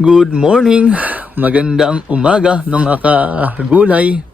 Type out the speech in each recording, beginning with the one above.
Good morning! Magandang umaga mga kagulay.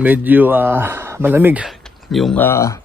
Medyo ah, malamig yung ah,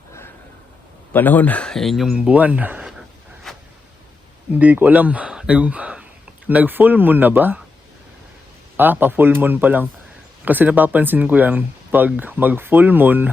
panahon, ayun yung buwan. Hindi ko alam, nag, nag full moon na ba? Ah, pa full moon pa lang. Kasi napapansin ko yan, pag mag full moon,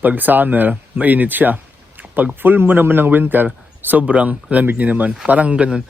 pag summer, mainit siya. Pag full moon naman ng winter, sobrang lamig niya naman. Parang ganun.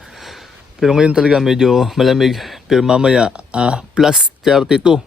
Pero ngayon talaga medyo malamig. Pero mamaya, ah, plus 32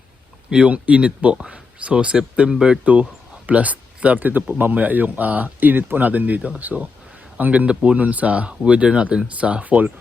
yung init po. So, September 2 plus 32 po mamaya yung ah, init po natin dito. So, ang ganda po nun sa weather natin sa fall.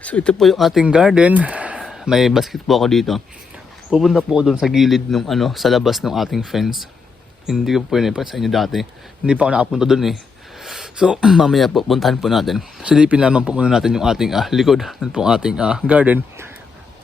So, ito po yung ating garden. May basket po ako dito. Pupunta po ako doon sa gilid nung ano, sa labas ng ating fence. Hindi ko po yun eh, sa inyo dati. Hindi pa ako nakapunta doon eh. So, mamaya po, puntahan po natin. Silipin lamang po muna natin yung ating ah, likod, ng pong ating ah, garden.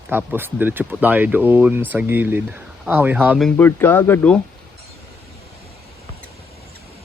Tapos, diretso po tayo doon sa gilid. Ah, may hummingbird ka agad, oh.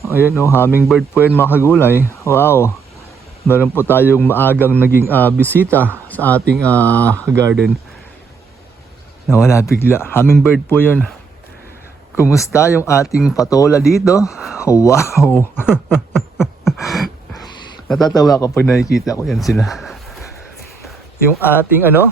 Ayan, oh, hummingbird po yan, mga kagulay. Wow. Meron po tayong maagang naging ah, bisita sa ating ah, garden. Nawala bigla. Hummingbird po yun. Kumusta yung ating patola dito? Wow! Natatawa ko pag nakikita ko yan sila. Yung ating ano,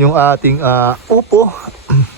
yung ating ah, upo.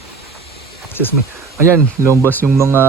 Excuse me. Ayan, lumbas yung mga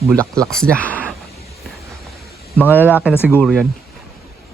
bulaklaks niya. Mga lalaki na siguro yan.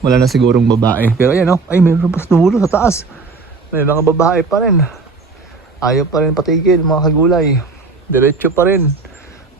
Wala na sigurong babae. Pero ayan oh, ay mayroon pa sa dulo sa taas. May mga babae pa rin. Ayaw pa rin patigil mga kagulay. Diretso pa rin.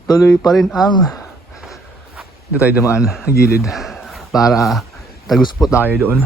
Tuloy pa rin ang hindi tayo dumaan gilid para tagus po tayo doon.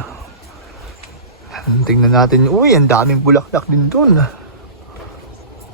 Tingnan natin. Uy, ang daming bulaklak din doon.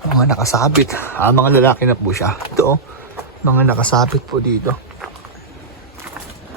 Mga nakasabit. Ah, mga lalaki na po siya. Ito, oh. mga nakasabit po dito.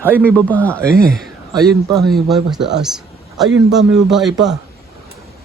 Ay, may babae. Ayun pa, may babae pa sa taas. Ayun pa, may babae pa.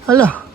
Hala.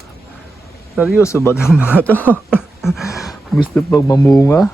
Seryoso ba itong mga to? Gusto pang mamunga?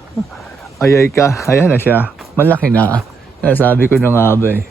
Ayay ka. Ayan na siya. Malaki na. Sabi ko na nga ba eh.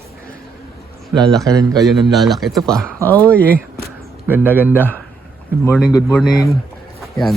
Lalaki rin kayo ng lalaki. Ito pa. Oh, eh. Ganda, ganda. Good morning, good morning. Yan.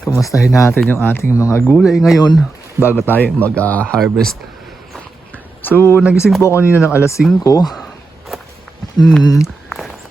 Kumustahin natin yung ating mga gulay ngayon bago tayo mag-harvest. so, nagising po ako kanina ng alas 5. Hmm.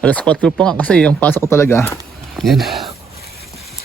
Alas 4 pa nga kasi yung pasok ko talaga. Yan.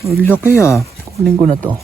Ang laki ah. Kunin ko na to.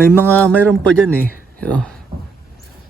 May mga, mayroon pa dyan eh. So,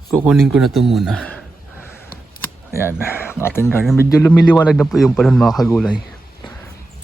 kukunin ko na to muna. Ayan, ang ating garden. Medyo lumiliwanag na po yung panahon mga kagulay.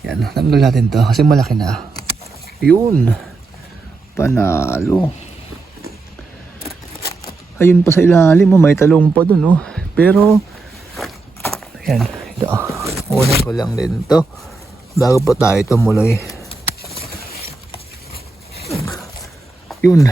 Yan, tanggal natin to kasi malaki na. Yun. Panalo. Ayun pa sa ilalim, oh, may talong pa dun, oh. Pero, ayan, ito. Kunin ko lang din to. Bago pa tayo tumuloy. Yun.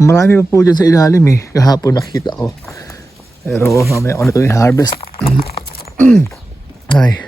Marami pa po dyan sa ilalim eh. Kahapon nakita ko. Pero mamaya ko na ito i-harvest. Ay.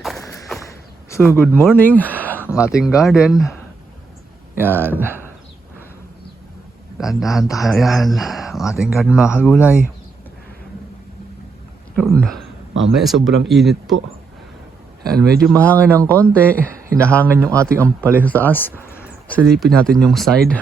So, good morning. Ang ating garden. Yan. Dahan-dahan tayo yan. Ang ating garden mga kagulay. Yun. Mamaya sobrang init po. Yan, medyo mahangin ng konti. Hinahangin yung ating ampalay sa taas. Silipin natin yung side.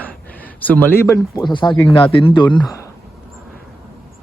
So maliban po sa saging natin doon,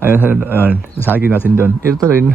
ayun, ayun, sa saging natin doon, ito rin,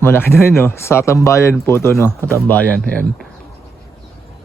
malaki na rin no, sa tambayan po to no, sa tambayan, ayan.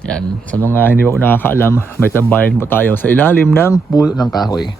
Yan, sa mga hindi po nakakaalam, may tambayan po tayo sa ilalim ng puno ng kahoy.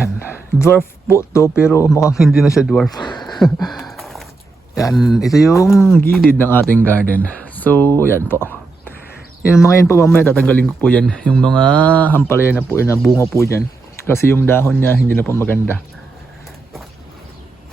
Yan, dwarf po to pero mukhang hindi na siya dwarf. yan, ito yung gilid ng ating garden. So, yan po. Yan mga yan po mamaya tatanggalin ko po yan. Yung mga hampalaya na po yan na bunga po yan. Kasi yung dahon niya hindi na po maganda.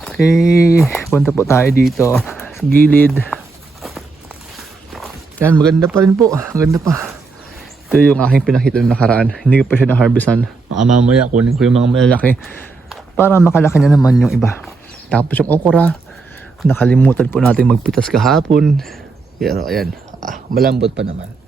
Okay, punta po tayo dito sa gilid. Yan, maganda pa rin po. Maganda pa. Ito yung aking pinakita ng nakaraan. Hindi ko pa siya na-harvestan. Mga mamaya kunin ko yung mga malalaki para makalaki na naman yung iba. Tapos yung okra, nakalimutan po natin magpitas kahapon. Pero ayan, ah, malambot pa naman.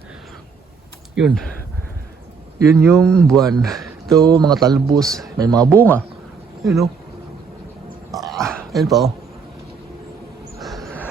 Yun. Yun yung buwan. Ito, mga talbos. May mga bunga. Yun, oh. Ah, ayun pa oh.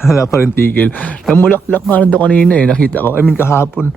Wala pa rin tigil. Namulaklak nga rin kanina eh. Nakita ko. I mean kahapon.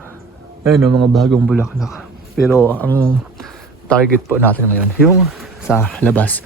Ayun oh, mga bagong bulaklak. Pero ang target po natin ngayon yung sa labas.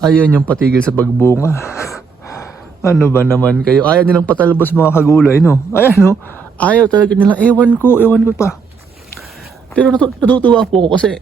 Ayun yung patigil sa pagbunga. ano ba naman kayo? Ayaw nilang patalabas mga kagulay, no? Ayan, no? Ayaw talaga nilang, ewan ko, ewan ko pa. Pero natu- natutuwa po ako kasi,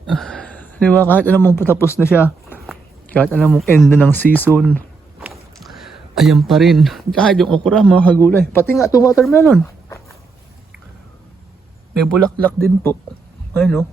di ba, kahit alam mong patapos na siya, kahit alam mong end na ng season, ayan pa rin. Kahit yung okra, mga kagulay. Pati nga itong watermelon. May bulaklak din po. Ayun, no?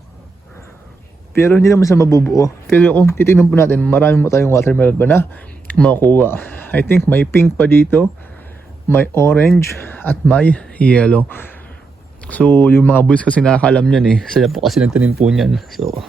Pero hindi naman siya mabubuo. Pero kung titingnan po natin, marami mo tayong watermelon ba na makukuha. I think may pink pa dito, may orange, at may yellow. So, yung mga boys kasi nakakalam yan eh. Sila po kasi nagtanim po niyan. So,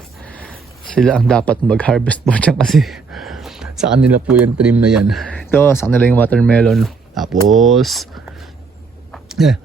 sila ang dapat mag-harvest po dyan kasi sa kanila po yung tanim na yan. Ito, sa kanila yung watermelon. Tapos, yeah.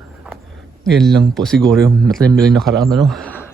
Yan lang po siguro yung natanim nila yung nakaraang ano,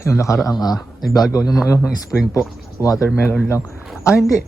yung nakaraang ah, nagbagaw yung ano, ng spring po. Watermelon lang. Ah, hindi.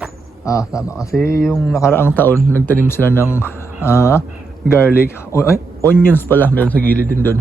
Ah, tama. Kasi yung nakaraang taon, nagtanim sila ng ah, garlic. O, ay, onions pala. Meron sa gilid din doon.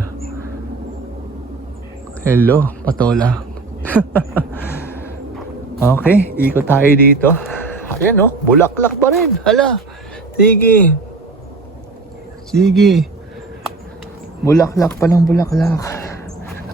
Hello, patola. okay, ikot tayo dito. Ayan oh, bulaklak pa rin. Hala, sige. Sige. Bulaklak pa ng bulaklak.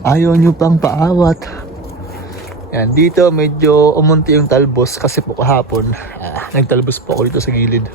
Ayaw nyo pang paawat. Yan, dito medyo umunti yung talbos kasi po kahapon, ah, nagtalbos po ako dito sa gilid.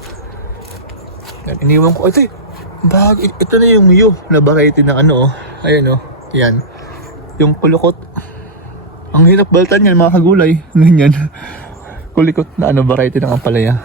Yan, iniwan ko, ito, bag, ito na yung yu na variety ng ano, oh. ayan oh, yan. Yung kulukot. Ang hirap baltan yan, mga kagulay. Ganyan. Kulikot na ano, variety ng ampalaya.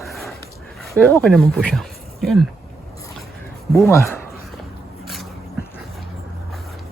Pero okay naman po siya. Yan. Bunga.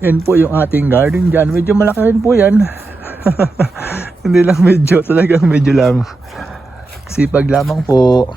Yan po yung ating garden dyan. Medyo malaki rin po yan. Hindi lang medyo, talagang medyo lang. Sipag lamang po.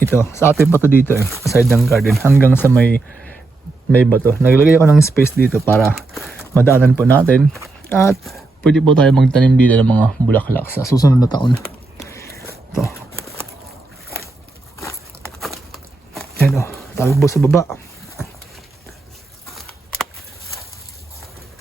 Ito, sa atin pa to dito eh. Sa side ng garden. Hanggang sa may may bato. Naglagay ako ng space dito para madaanan po natin. At pwede po tayo magtanim dito ng mga bulaklak sa susunod na taon. Ito. Yan o. Talbo sa baba.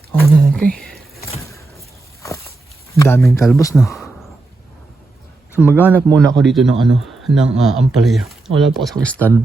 Okay. Daming talbos no. So maghanap muna ako dito ng ano, ng ah, ampalaya. Wala po kasi akong stand.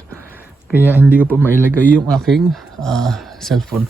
Kaya hindi ko po mailagay yung aking ah, cellphone.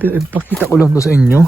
Pero ipakita ko lang to sa inyo.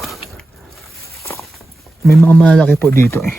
May mga malaki po dito eh.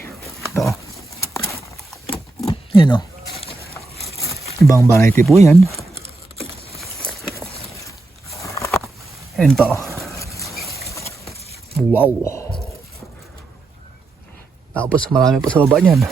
Ito. oh. Yan o. Ibang variety po yan. Yan to. Wow. Tapos marami pa sa baba niyan.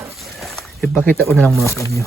Ipakita ko na lang muna sa inyo.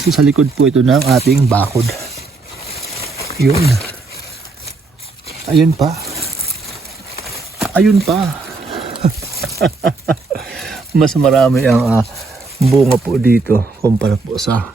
So sa likod po ito ng ating bakod. Yun. Ayun pa. Ayun pa. Mas marami ang ah, bunga po dito kumpara po sa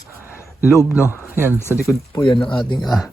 loob no. Yan, sa likod po yan ng ating ah,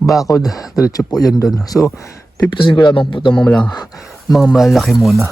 bakod. Diretso po yan doon. So, pipitasin ko lamang po itong mga, malang, mga malaki muna.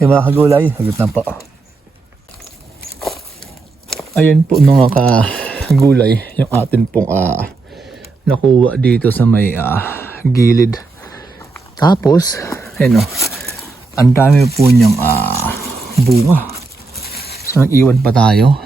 May mga kagulay, hagit na po. Ayan po mga kagulay, yung atin pong ah, nakuha dito sa may ah, gilid. Tapos, ayun o, ang dami po niyang ah, bunga. So, nag-iwan pa tayo.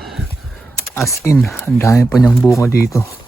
As in, ang dami pa niyang bunga dito.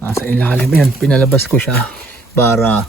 Nasa ilalim yan. Pinalabas ko siya para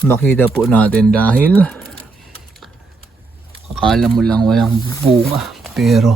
makita po natin dahil akala mo lang walang bunga. Pero,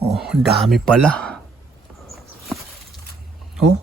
oh, dami pala. Oh,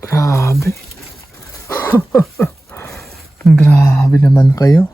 grabe. grabe naman kayo.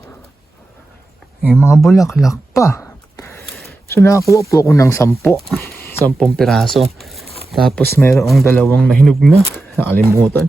May mga bulaklak pa. So nakakuha po ako ng sampo. Sampung piraso. Tapos mayroong dalawang nahinog na. Nakalimutan.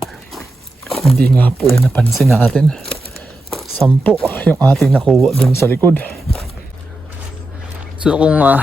Hindi nga po yan napansin natin. Sampo yung ating nakuha dun sa likod. So kung ah,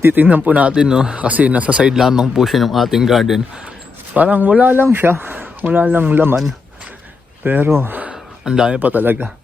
titingnan po natin no, kasi nasa side lamang po siya ng ating garden. Parang wala lang siya. Wala lang laman. Pero, ang dami pa talaga.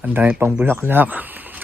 Ang dami pang bulaklak.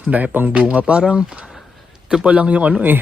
Ang dami pang bunga. Parang, ito pa lang yung ano eh.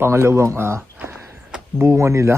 Pangalawang ah, bunga nila.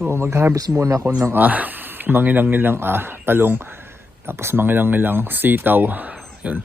So, mag-harvest muna ako ng ah, mangilang-ilang ah, talong. Tapos mangilang-ilang sitaw. Yun.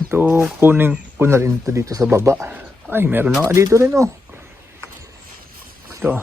Ito, kunin ko na rin ito dito sa baba. Ay, meron na nga dito rin oh. Ito.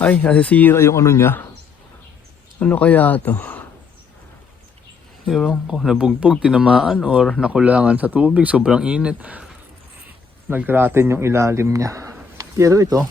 Ay, nasisira yung ano niya. Ano kaya to? Ewan ko, nabugbog, tinamaan, or nakulangan sa tubig, sobrang init. Nagratin yung ilalim niya. Pero ito,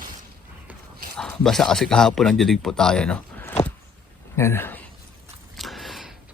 basa kasi kahapon ang dilig po tayo, no? Yan.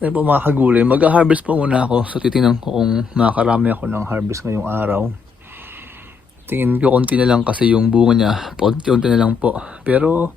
Yun po mga kagulay, mag-harvest po muna ako. So, titingnan ko kung makakarami ako ng harvest ngayong araw. Tingin ko konti na lang kasi yung bunga niya. Konti-unti na lang po. Pero,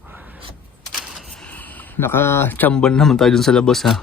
naka-chamban naman tayo dun sa labas ha.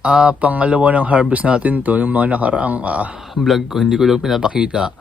Ah, pangalawa ng harvest natin to, yung mga nakaraang ah, vlog ko, hindi ko lang pinapakita.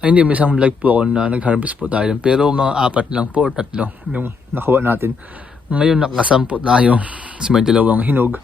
Ay hindi, may isang vlog po ako na nag-harvest po tayo. Pero mga apat lang po or tatlo yung nakuha natin. Ngayon nakasampo tayo. Kasi may dalawang hinog.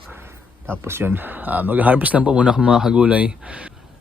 Tapos yun, ah, mag-harvest lang po muna ng mga kagulay.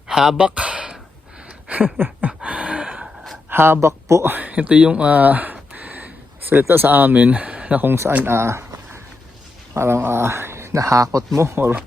Habak. Habak po. Ito yung ah, salita sa amin na kung saan ah, parang ah, nahakot mo or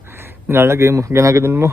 nilalagay mo, ginaganon mo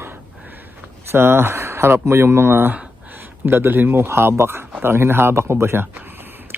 sa harap mo yung mga dadalhin mo habak. Parang hinahabak mo ba siya?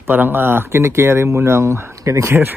Parang ah, kinikere mo ng kinikere.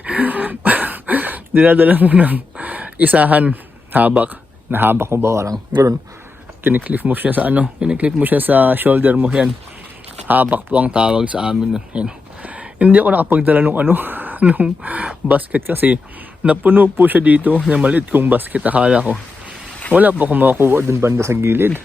Dinadala mo ng isahan habak. Nahabak mo ba parang ganoon. Kiniklip mo siya sa ano, kiniklip mo siya sa shoulder mo yan. Habak po ang tawag sa amin. Yan. Hindi ako nakapagdala nung ano, nung basket kasi napuno po siya dito, yung maliit kong basket akala ko. Wala po akong makakuha dun banda sa gilid.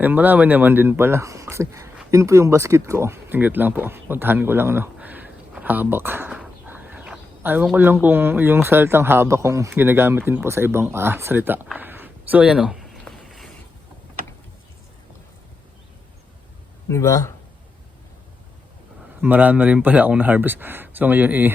Eh marami naman din pala. Kasi yun po yung basket ko. Tingit lang po. Puntahan ko lang no. Habak. Ayaw ko lang kung yung salitang habak kung ginagamit din po sa ibang ah, salita. So ayan o. Diba? Marami rin pala akong na-harvest. So ngayon eh,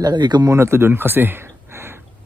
lalagay ko muna to dun kasi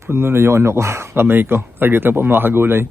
puno na yung ano ko, kamay ko. Target lang po mga kagulay.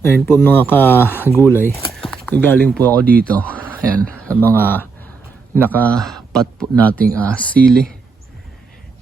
Ayun po mga kagulay. Galing po ako dito. Ayan, sa mga nakapat po nating ah, sili.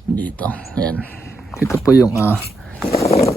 Dito. Ayan. Ito po yung ah,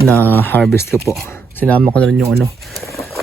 na harvest ko po. Sinama ko na rin yung ano.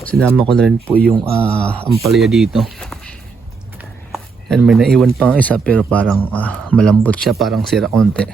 Sinama ko na rin po yung ah, ampalaya dito. Yan, may naiwan pang isa pero parang ah, malambot siya, parang sira konti.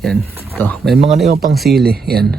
Yan, ito. May mga naiwan pang sili. Yan.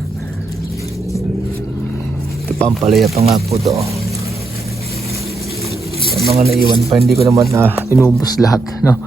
Ito pampalaya pa nga po to. May mga naiwan pa, hindi ko naman na inubos lahat. No?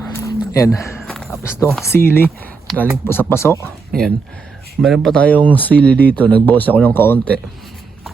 Yan. Tapos to, sili. Galing po sa paso. Yan. Meron pa tayong sili dito. Nagbawas ako ng kaunti.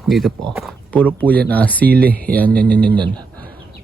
Dito po. Puro po yan ah, sili. Yan, yan, yan, yan, yan.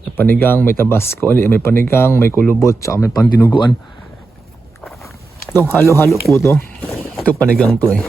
May panigang, may tabasco, may panigang, may kulubot, tsaka may pandinuguan. Ito, halo-halo po to. Ito, panigang to eh.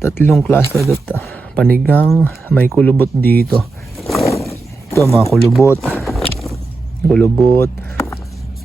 Tatlong klase ito. Panigang, may kulubot dito. Ito, mga kulubot. Kulubot.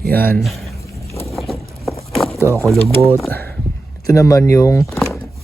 Yan. Ito, kulubot. Ito naman yung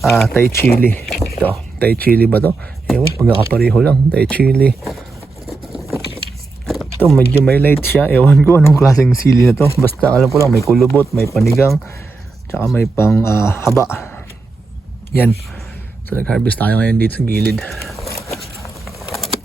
ah, Thai chili. Ito, Thai chili ba to? Ewan, pagkakapareho lang. Thai chili. Ito, medyo may light siya. Ewan ko anong klaseng sili na to. Basta alam ko lang, may kulubot, may panigang, tsaka may pang ah, haba. Yan. So, nag-harvest tayo ngayon dito sa gilid.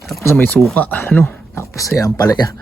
Tapos may suka, ano? Tapos ayan, palaya.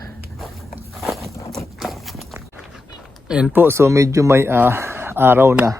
Ayan po, so medyo may ah, araw na.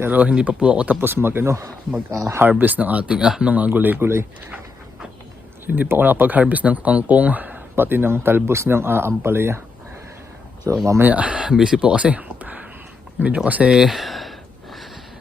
Pero hindi pa po ako tapos mag ano, mag ah, harvest ng ating ah, mga gulay-gulay. Hindi pa ako nakapag-harvest ng kangkong pati ng talbos ng ah, ampalaya. So mamaya busy po kasi. Medyo kasi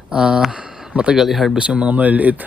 ah matagal i-harvest yung mga maliliit.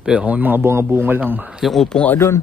Pero kung mga bunga-bunga lang, yung upo nga doon,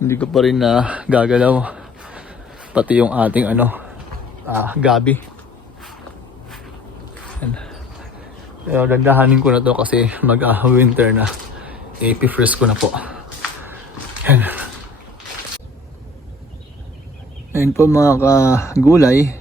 hindi ko pa rin na gagalaw. Pati yung ating ano, ah, gabi. Yan. Pero dandahanin ko na to kasi mag-winter na. Ipifreeze ko na po. Yan. Ayun po mga kagulay.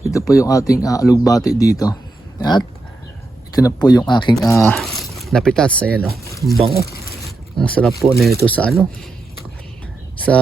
Ito po yung ating uh, alugbati dito. At ito na po yung aking ah, napitas. Ayan o. Ang bango. Ang sarap po nito sa ano. Sa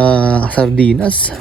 sardinas.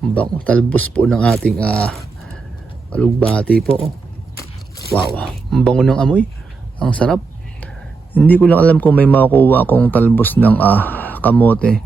Ang bango. Talbos po ng ating ah, alugbati po. oh. Wow. Ang bango ng amoy. Ang sarap. Hindi ko lang alam kung may makukuha akong talbos ng ah, kamote.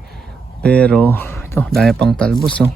Pero ito, dahil pang talbos oh.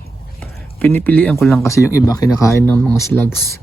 Pinipilian ko lang kasi yung iba kinakain ng mga slugs.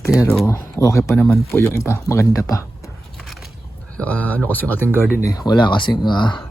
Pero okay pa naman po yung iba, maganda pa. Saka ano kasi yung ating garden eh, wala kasing ah,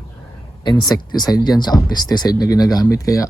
insecticide dyan saka pesticide na ginagamit kaya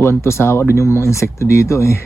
one to sawa din yung mga insekto dito eh.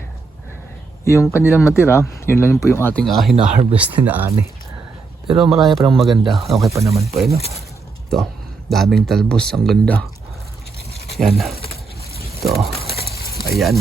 Yung kanilang natira, yun lang po yung ating ah, hina-harvest na ani. Pero marami pa ng maganda, okay pa naman po eh no. Ito, daming talbos, ang ganda. Yan. Ito. Ayan.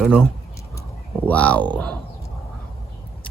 Yun o. Wow.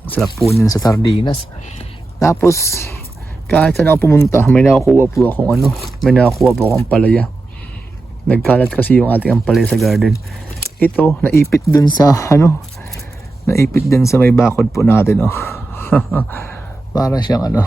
Sarap po niyan sa sardinas. Tapos, kahit saan ako pumunta, may nakukuha po akong ano, may nakukuha po akong palaya. Nagkalat kasi yung ating ampalaya sa garden. Ito, naipit dun sa, ano, naipit din sa may bakod po natin, oh. Para siyang, ano,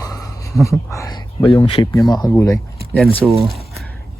ba yung shape niya mga kagulay. Yan, so,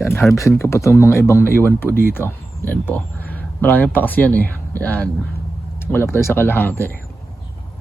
yan, harvestin ko pa itong mga ibang naiwan po dito. Yan po. Marami pa kasi yan eh. Yan. Wala pa tayo sa kalahati.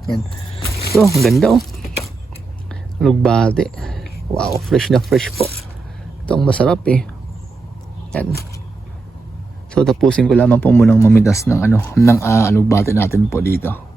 Yan. So, ganda oh. Lugbate. Wow, fresh na fresh po. Ito ang masarap eh. Yan. So, tapusin ko lamang po munang mamidas ng ano, ng uh, alugbate natin po dito.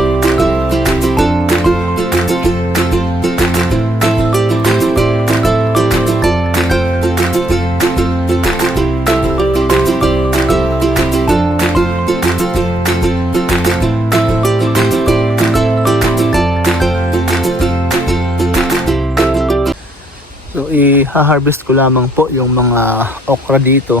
So i-harvest ko lamang po yung mga okra dito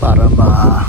para ma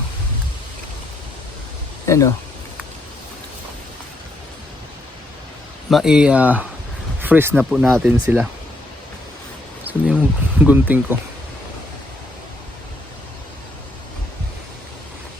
ano mai uh, freeze na po natin sila. So yung gunting ko.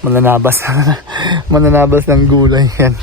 Mananabas. Mananabas ng gulay yan.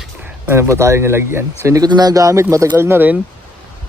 Ano pa tayo nilagyan. So hindi ko ito nagamit, matagal na rin.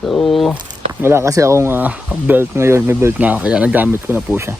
So wala kasi akong ah, belt ngayon, may belt na ako kaya nagamit ko na po siya.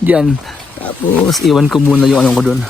Diyan. Tapos iwan ko muna yung ano ko doon.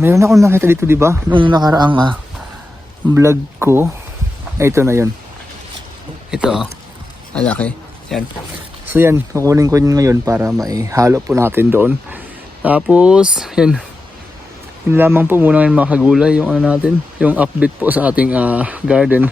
Meron akong nakita dito, di ba? Nung nakaraang ah, vlog ko. Ay, ito na yun. Ito oh. Malaki. Yan. So yan, kukunin ko yun ngayon para maihalo po natin doon. Tapos, yan. Yun lamang po muna ngayon mga kagulay, yung ano natin, yung update po sa ating ah, garden.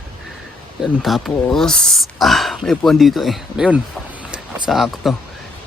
Yan, tapos, ah, may upuan dito eh. Ayun, sakto.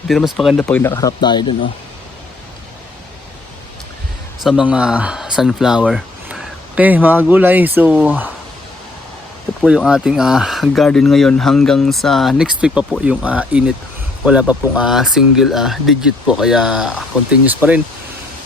Pero mas maganda pag nakaharap tayo dun, oh. Sa mga sunflower. Okay, mga gulay, so, ito po yung ating ah, garden ngayon hanggang sa next week pa po yung ah, init. Wala pa pong ah, single ah, digit po, kaya continuous pa rin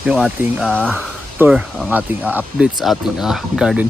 yung ating ah, tour, ang ating ah, updates ating ah, garden.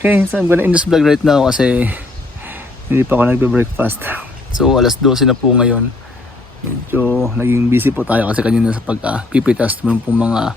Okay, so I'm gonna end this vlog right now kasi hindi pa ako nagbe-breakfast. So alas 12 na po ngayon. Medyo naging busy po tayo kasi kanina sa pagpipitas uh, ng pong mga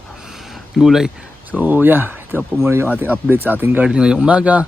gulay. So yeah, ito po muna yung ating update sa ating garden ngayong umaga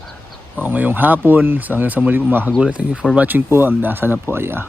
o ngayong hapon. So hanggang sa muli po mga kagulay. Thank you for watching po. Um, sana po ay uh,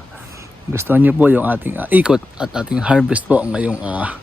gustuhan niyo po yung ating ah, ikot at ating harvest po ngayong ah,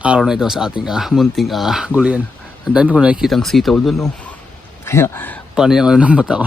araw na ito sa ating ah, munting ah, gulian. Ang dami ko nakikitang sitaw doon, no? Kaya, paano yung ano ng mata ko?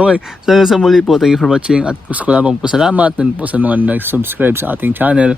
okay, so sa muli po, thank you for watching at gusto ko lamang po salamat din po sa mga nag-subscribe sa ating channel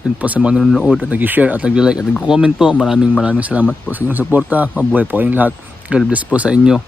din po sa mga nanonood at nag-share at nag-like at nag-comment po. Maraming maraming salamat po sa inyong suporta. Mabuhay po kayong lahat. God bless po sa inyo.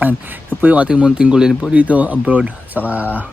And ito po yung ating munting gulian po dito, abroad. Saka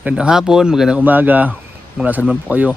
magandang hapon, magandang umaga. Mula saan man po kayo.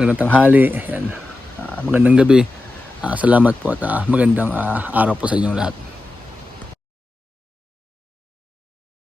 Magandang tanghali. Ayan. Ah, magandang gabi. Ah, salamat po at ah, magandang ah, araw po sa inyong lahat.